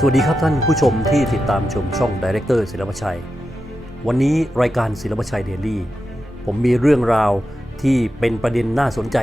สวัสดีครับท่านผู้ชมที่ติดตามชมช่องดีเรคเตอร์ศิลปชัย วันนี้รายการศิลปชัยเดลี่ ผมมีเรื่องราวที่เป็นประเด็นน่าสนใจ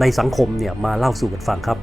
ในสังคมเนี่ยมาเล่าสู่กันฟังครับ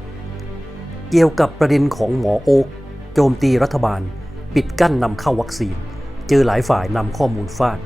เกี่ยวกับประเด็นของหมอโอ๊กโจมตีรัฐบาล ปิดกั้นนำเข้าวัคซีน เจอหลายฝ่ายนำข้อมูลฟาด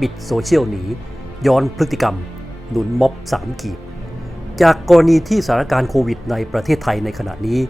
ปิดโซเชียลหนี ย้อนพฤติกรรม หนุนม็อบสามกีบ จากกรณีที่สถานการณ์โควิดในประเทศไทยในขณะนี้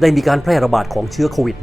ได้มีการแพร่ระบาดของเชื้อโควิด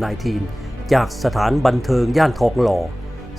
-19 จากสถานบันเทิงย่านทองหล่อ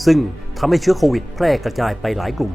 ซึ่งทำให้เชื้อโควิด แพร่กระจายไปหลายกลุ่ม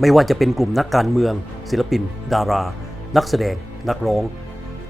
ไม่ว่าจะเป็นกลุ่มนักการเมือง ศิลปิน ดารา นักแสดง นักร้อง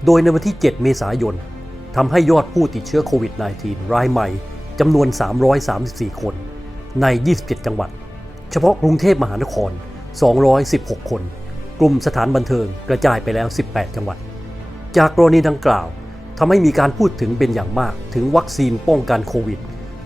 โดยในวันที่ 7 เมษายนทำให้ยอดผู้ติดเชื้อโควิด -19 รายใหม่จำนวน 334 คนใน 27 จังหวัด เฉพาะกรุงเทพมหานคร 216 คน กลุ่มสถานบันเทิงกระจายไปแล้ว 18 จังหวัด จากกรณีดังกล่าว ทำให้มีการพูดถึงเป็นอย่างมาก ถึงวัคซีนป้องกันโควิด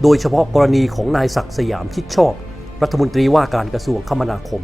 โดยเฉพาะกรณีของนายศักดิ์สยามชิดชอบ รัฐมนตรีว่าการกระทรวงคมนาคม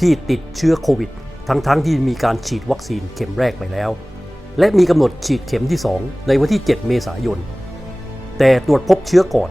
ที่ติดเชื้อโควิด ทั้งๆทที่มีการฉีดวัคซีนเข็มแรกไปแล้ว และมีกำหนดฉีดเข็มที่ 2 ในวันที่ 7 เมษายน แต่ตรวจพบเชื้อก่อน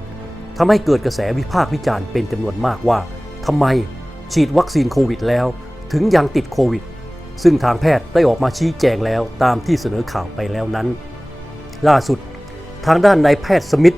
ทำให้เกิดกระแสวิพากษ์วิจารณ์เป็นจำนวนมากว่าทำไมฉีดวัคซีนโควิดแล้ว ถึงยังติดโควิด ซึ่งทางแพทย์ได้ออกมาชี้แจงแล้วตามที่เสนอข่าวไปแล้วนั้น ล่าสุด ทางด้านนายแพทย์สมิธ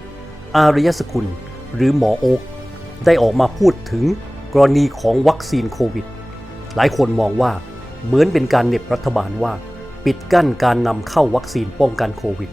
อารยสกุล หรือหมอโอ๊กได้ออกมาพูดถึงกรณีของวัคซีนโควิด หลายคนมองว่าเหมือนเป็นการเหน็บรัฐบาลว่า ปิดกั้นการนำเข้าวัคซีนป้องกันโควิด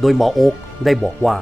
โดยหมอโอ๊กได้บอกว่า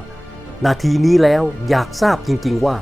นาทีนี้แล้วอยากทราบจริง ๆว่า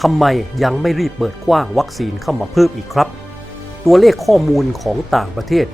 ทำไมยังไม่รีบเปิดกว้างวัคซีนเข้ามาเพิ่มอีกครับ ตัวเลขข้อมูลของต่างประเทศ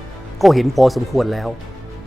ก็เห็นพอสมควรแล้ว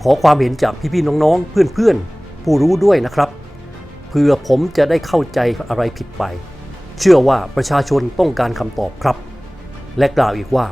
ขอความเห็นจากพี่ๆน้องๆ เพื่อนๆ ผู้รู้ด้วยนะครับเพื่อผมจะได้เข้าใจอะไรผิดไป เชื่อว่าประชาชนต้องการคำตอบครับ และกล่าวอีกว่า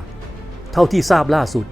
เท่าที่ทราบล่าสุด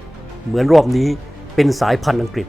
เหมือนรอบนี้เป็นสายพันธุ์อังกฤษ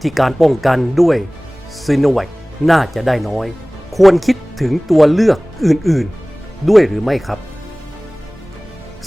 ที่การป้องกันด้วยซีโนแวคน่าจะได้น้อย ควรคิดถึงตัวเลือกอื่นๆ ด้วยหรือไม่ครับ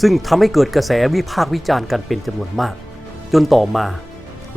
ซึ่งทำให้เกิดกระแสวิพากษ์วิจารณ์กันเป็นจำนวนมาก จนต่อมา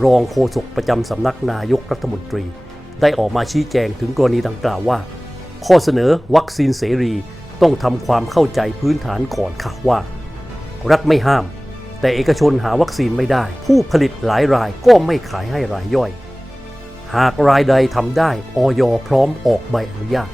รองโฆษกประจำสำนักนายกรัฐมนตรี ได้ออกมาชี้แจงถึงกรณีดังกล่าวว่า ข้อเสนอวัคซีนเสรีต้องทำความเข้าใจพื้นฐานก่อนค่ะว่า รัฐไม่ห้าม แต่เอกชนหาวัคซีนไม่ได้ ผู้ผลิตหลายรายก็ไม่ขายให้รายย่อย หากรายใดทำได้ออยพร้อมออกใบอนุญาต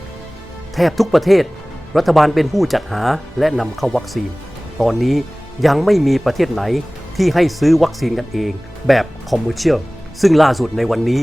แทบทุกประเทศ รัฐบาลเป็นผู้จัดหาและนำเข้าวัคซีน ตอนนี้ยังไม่มีประเทศไหน ที่ให้ซื้อวัคซีนกันเองแบบคอมเมอร์เชียลซึ่งล่าสุดในวันนี้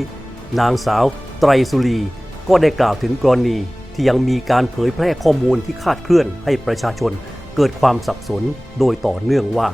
นางสาวไตรสุรี ก็ได้กล่าวถึงกรณีที่ยังมีการเผยแพร่ข้อมูลที่คาดเคลื่อนให้ประชาชนเกิดความสับสนโดยต่อเนื่องว่า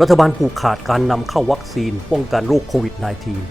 รัฐบาลผูกขาดการนำเข้าวัคซีนป้องกันโรคโควิด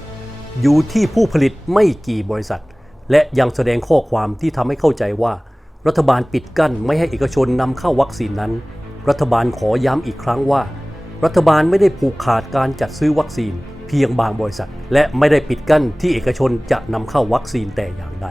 -19 อยู่ที่ผู้ผลิตไม่กี่บริษัท และยังแสดงข้อความที่ทำให้เข้าใจว่า รัฐบาลปิดกั้นไม่ให้เอกชนนำเข้าวัคซีนนั้น รัฐบาลขอย้ำอีกครั้งว่า รัฐบาลไม่ได้ผูกขาดการจัดซื้อวัคซีนเพียงบางบริษัท และไม่ได้ปิดกั้นที่เอกชนจะนำเข้าวัคซีนแต่อย่างใด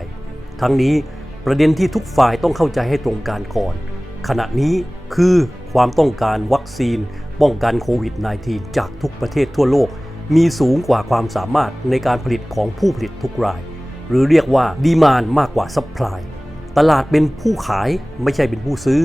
ทั้งนี้ประเด็นที่ทุกฝ่ายต้องเข้าใจให้ตรงกันก่อน ขณะนี้คือความต้องการวัคซีนป้องกันโควิด -19 จากทุกประเทศทั่วโลก มีสูงกว่าความสามารถในการผลิตของผู้ผลิตทุกราย หรือเรียกว่าดีมานมากกว่าซัพพลายตลาดเป็นผู้ขายไม่ใช่เป็นผู้ซื้อ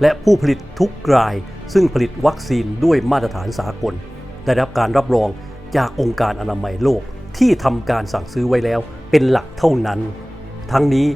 และผู้ผลิตทุกราย ซึ่งผลิตวัคซีนด้วยมาตรฐานสากล ได้รับการรับรองจากองค์การอนามัยโลกที่ทำการสั่งซื้อไว้แล้วเป็นหลักเท่านั้น ทั้งนี้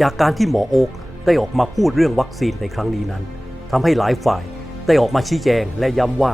จากการที่หมอโอกได้ออกมาพูดเรื่องวัคซีนในครั้งนี้นั้นทำให้หลายฝ่ายได้ออกมาชี้แจงและย้ำว่า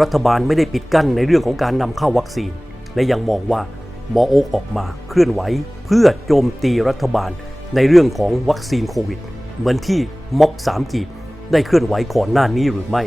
รัฐบาลไม่ได้ปิดกั้นในเรื่องของการนำเข้าวัคซีน และยังมองว่าหมอโอกออกมาเคลื่อนไหว เพื่อโจมตีรัฐบาลในเรื่องของวัคซีนโควิด เหมือนที่ม็อบสามกีบ ได้เคลื่อนไหวก่อนหน้านี้หรือไม่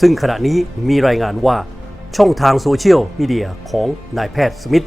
ซึ่งขณะนี้มีรายงานว่าช่องทางโซเชียลมีเดียของนายแพทย์สมิธ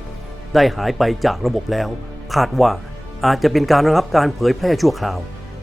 ได้หายไปจากระบบแล้ว คาดว่าอาจจะเป็นการระงับการเผยแพร่ชั่วคราว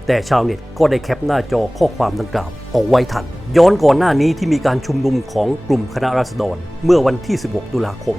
แต่ชาวเน็ตก็ได้แคปหน้าจอข้อความดังกล่าวเอาไว้ทัน ย้อนก่อนหน้านี้ที่มีการชุมนุมของกลุ่มคณะราษฎร เมื่อวันที่ 16 ตุลาคม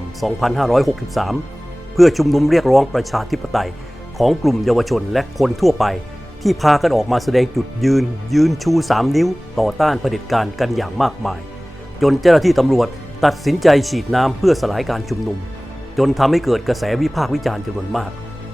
2563 เพื่อชุมนุมเรียกร้องประชาธิปไตยของกลุ่มเยาวชนและคนทั่วไป ที่พากันออกมาแสดงจุดยืน ยืนชู 3 นิ้ว ต่อต้านเผด็จการกันอย่างมากมาย จนเจ้าหน้าที่ตำรวจตัดสินใจฉีดน้ำเพื่อสลายการชุมนุม จนทำให้เกิดกระแสวิพากษ์วิจารณ์จำนวนมาก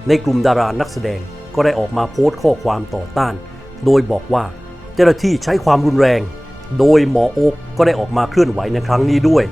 ในกลุ่มดารานักแสดงก็ได้ออกมาโพสต์ข้อความต่อต้าน โดยบอกว่าเจ้าหน้าที่ใช้ความรุนแรง โดยหมอโอ๊กก็ได้ออกมาเคลื่อนไหวในครั้งนี้ด้วย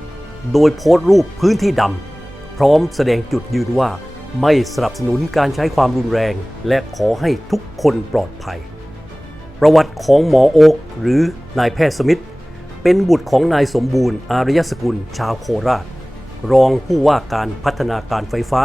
โดยโพสต์รูปพื้นที่ดำพร้อมแสดงจุดยืนว่า ไม่สนับสนุนการใช้ความรุนแรง และขอให้ทุกคนปลอดภัย ประวัติของหมอโอ๊กหรือนายแพทย์สมิธเป็นบุตรของนายสมบูรณ์ อารยสกุล ชาวโคราช รองผู้ว่าการพัฒนาการไฟฟ้า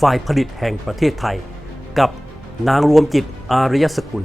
ฝ่ายผลิตแห่งประเทศไทย กับนางรวมจิตอารยสกุล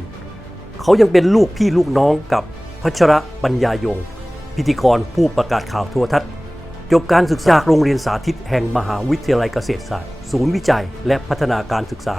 เขายังเป็นลูกพี่ลูกน้องกับพัชระปัญญายง พิธีกรผู้ประกาศข่าวโทรทัศน์ จบการศึกษาจากโรงเรียนสาธิตแห่งมหาวิทยาลัยเกษตรศาสตร์ ศูนย์วิจัยและพัฒนาการศึกษา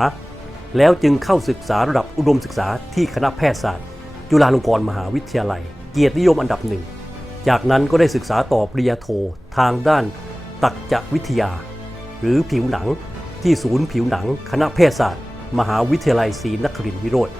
แล้วจึงเข้าศึกษาระดับอุดมศึกษาที่คณะแพทยศาสตร์ จุฬาลงกรณ์มหาวิทยาลัย เกียรตินิยมอันดับหนึ่ง จากนั้นก็ได้ศึกษาต่อปริญญาโททางด้านตักจวิทยา หรือผิวหนังที่ศูนย์ผิวหนัง คณะแพทยศาสตร์ มหาวิทยาลัยศรีนครินทรวิโรธ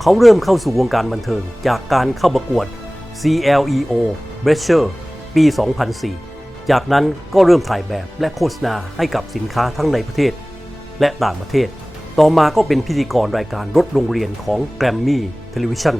เขาเริ่มเข้าสู่วงการบันเทิงจากการเข้าประกวด CLEO b r e s h e r ปี 2004 จากนั้นก็เริ่มถ่ายแบบและโฆษณาให้กับสินค้าทั้งในประเทศ และต่างประเทศ ต่อมาก็เป็นพิธีกรรายการรถโรงเรียนของ Grammy Television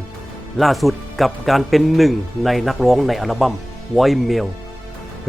ล่าสุดกับการเป็นหนึ่งในนักร้องในอัลบั้ม Voice Mail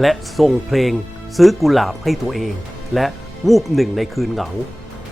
และส่งเพลงซื้อกุหลาบให้ตัวเอง และวูบหนึ่งในคืนเหงา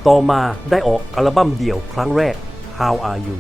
ต่อมาได้ออกอัลบั้มเดี่ยวครั้งแรก How Are You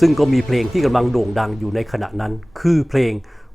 ซึ่งก็มีเพลงที่กำลังโด่งดังอยู่ในขณะนั้น คือเพลง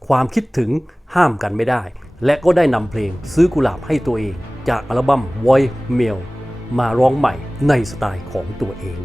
ความคิดถึงห้ามกันไม่ได้ และก็ได้นำเพลงซื้อกุหลาบให้ตัวเอง จากอัลบั้ม Voice Mail มาร้องใหม่ในสไตล์ของตัวเอง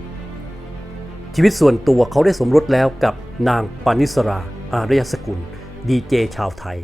ชีวิตส่วนตัวเขาได้สมรสแล้วกับนางปานิสรา อารยสกุล ดีเจชาวไทย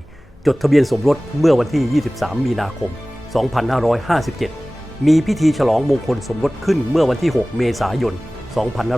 จดทะเบียนสมรสเมื่อวันที่ 23 มีนาคม 2557 มีพิธีฉลองมงคลสมรสขึ้นเมื่อวันที่ 6 เมษายน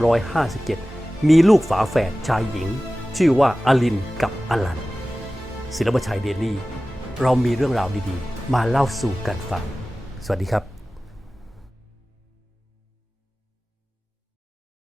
2557 มีลูกฝาแฝดชายหญิง ชื่อว่าอลินกับอลัน ศิลปชัยเดลี่ เรามีเรื่องราวดีๆ มาเล่าสู่กันฟัง สวัสดีครับ